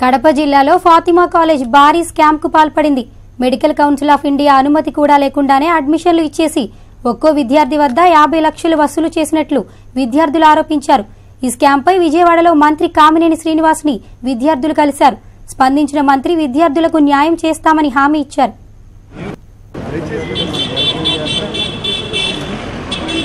కడప జిల్లాలో ఫాతిమా కాలేజ్ భారీ స్కామ్కు పాల్పడింది. మెడికల్ కౌన్సిల్ ఆఫ్ ఇండియా అనుమతి కూడా లేకుండానే అడ్మిషన్లు ఇచ్చేసి ఒక్కో విద్యార్థి వద్ద యాభై లక్షలు వసూలు చేసినట్లు విద్యార్థులు ఆరోపించారు. ఈ స్కామ్పై విజయవాడలో మంత్రి కామినేని శ్రీనివాస్ని విద్యార్థులు కలిశారు. స్పందించిన మంత్రి విద్యార్థులకు న్యాయం చేస్తామని హామీ ఇచ్చారు.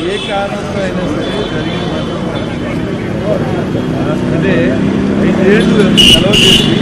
ఏ కారణంతో అయినా సరే జరిగిన మాత్రం అంటే ఐదేళ్ళు అలౌ చేసి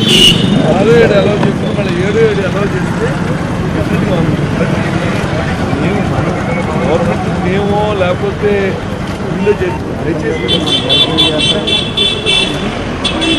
ఆరు ఏడు అలౌ చేసి మళ్ళీ ఏడు ఏడు అలౌ చేస్తే డెఫినెట్గా మేము గవర్నమెంట్ మేమో లేకపోతే ఇల్లు చేసి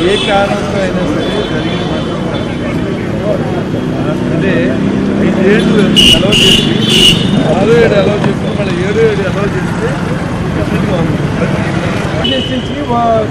ఏ కారణంతో అయినా సరే జరిగిన మాత్రం అంటే ఐదేళ్ళు అలౌ చేసి ఆరు ఏడు అలౌ చేసి మళ్ళీ ఏడు ఏడు అలౌ చేస్తే డెఫినెట్గా ఉంది ఎస్ఎస్కి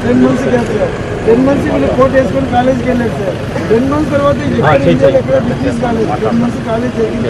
ten months gap ten months వీళ్ళు కోర్ట్ వేసుకొని కాలేజ్కి వెళ్ళారు సార్. టెన్ మంత్స్ తర్వాత ఎక్కడ ఎక్కడ business college ten months college జరిగింది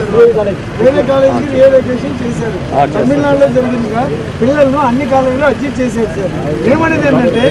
వేరే కాలేజ్కి ఏ లొకేషన్ చేశారు. తమిళనాడులో జరిగిందిగా పిల్లలను అన్ని కాలేజీలో అచీవ్ చేశారు సార్. ఏమనేది ఏంటంటే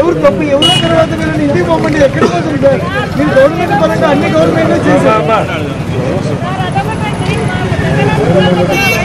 ఎవరు తప్పు ఎవరో తర్వాత వీళ్ళని ఇంటికి పంపండి ఎక్కడికి పోతుంది సార్ మీరు గవర్నమెంట్ పరంగా అన్ని గవర్నమెంట్ చేశారు.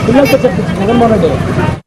పిల్లలతో చెప్పచ్చు జగన్మోహన్ రెడ్డి